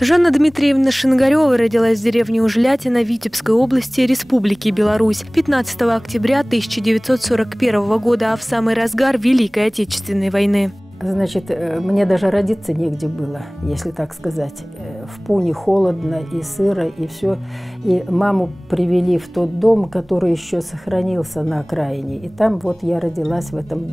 Жанна Дмитриевна Шингарева родилась в деревне Ужлятина Витебской области Республики Беларусь 15 октября 1941 года, а в самый разгар Великой Отечественной войны. Значит, э, мне даже родиться негде было, если так сказать. Э, в Пуне холодно и сыро, и все. И маму привели в тот дом, который еще сохранился на окраине. И там вот я родилась в этом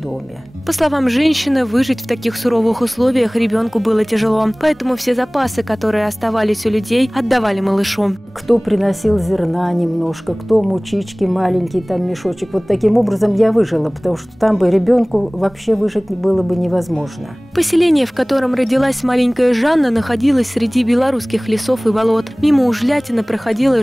доме. По словам женщины, выжить в таких суровых условиях ребенку было тяжело. Поэтому все запасы, которые оставались у людей, отдавали малышу. Кто приносил зерна немножко, кто мучички маленький, там мешочек. Вот таким образом я выжила, потому что там бы ребенку вообще выжить было бы невозможно можно. Поселение, в котором родилась маленькая Жанна, находилось среди белорусских лесов и болот. Мимо Ужлятина проходили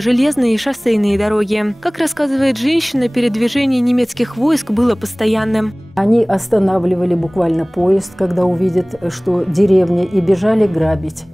железные и шоссейные дороги. Как рассказывает женщина, передвижение немецких войск было постоянным. Они останавливали буквально поезд, когда увидят, что деревня, и бежали грабить.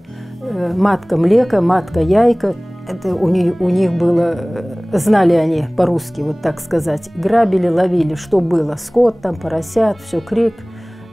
Э, матка млека, матка яйка, это у них, у них было, э, знали они по-русски, вот так сказать. Грабили, ловили, что было. Скот там, поросят, все, крик –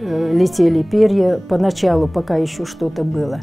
летели перья поначалу, пока еще что-то было,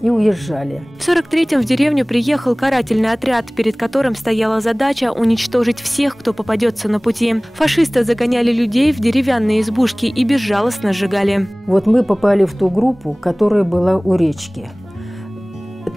и уезжали. В 43-м в деревню приехал карательный отряд, перед которым стояла задача уничтожить всех, кто попадется на пути. Фашисты загоняли людей в деревянные избушки и безжалостно сжигали. Вот мы попали в ту группу, которая была у речки.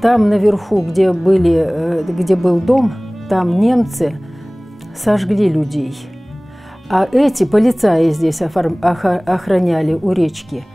Там наверху, где, были, э, где был дом, там немцы сожгли людей – а эти полицаи здесь охраняли у речки.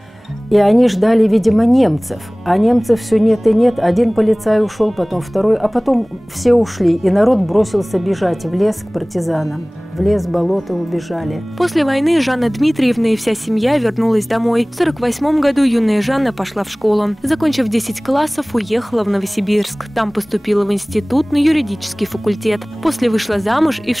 И они ждали, видимо, немцев. А немцев все нет и нет. Один полицай ушел, потом второй, а потом все ушли. И народ бросился бежать в лес к партизанам в лес, болото убежали. После войны Жанна Дмитриевна и вся семья вернулась домой. В 1948 году юная Жанна пошла в школу. Закончив 10 классов, уехала в Новосибирск. Там поступила в институт на юридический факультет. После вышла замуж и в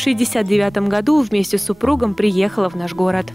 1969 году вместе с супругом приехала в наш город.